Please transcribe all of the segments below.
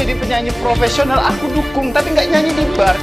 jadi penyanyi profesional, aku dukung, tapi nggak nyanyi di bar.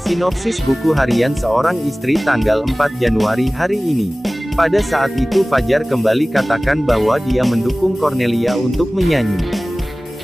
Sinopsis buku harian seorang istri tanggal 4 Januari hari ini. Pada saat itu Fajar kembali katakan bahwa dia mendukung Cornelia untuk menyanyi.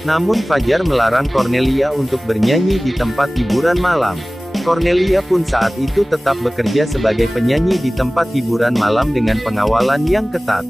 Namun Fajar melarang Cornelia untuk bernyanyi di tempat hiburan malam. Cornelia pun saat itu tetap bekerja sebagai penyanyi di tempat hiburan malam dengan pengawalan yang ketat.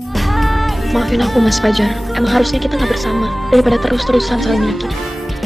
Maafin aku Mas Fajar, emang harusnya kita nggak bersama, daripada terus-terusan saling menyakiti.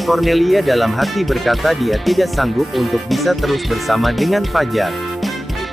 Cornelia dalam hati berkata dia tidak sanggup untuk bisa terus bersama dengan Fajar.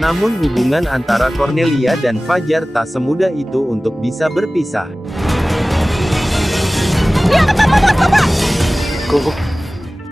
Namun hubungan antara Cornelia dan Fajar tak semudah itu untuk bisa berpisah.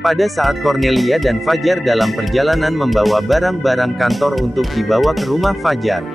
Pada saat Cornelia dan Fajar dalam perjalanan membawa barang-barang kantor untuk dibawa ke rumah Fajar.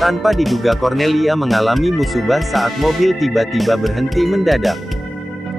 Tanpa diduga Cornelia mengalami musibah saat mobil tiba-tiba berhenti mendadak.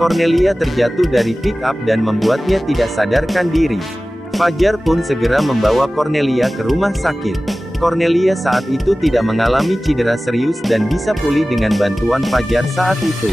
Cornelia terjatuh dari pick up dan membuatnya tidak sadarkan diri. Fajar pun segera membawa Cornelia ke rumah sakit. Cornelia saat itu tidak mengalami cedera serius dan bisa pulih dengan bantuan Fajar saat itu.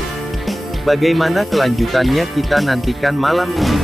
Bagaimana kelanjutannya kita nantikan malam ini.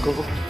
Kok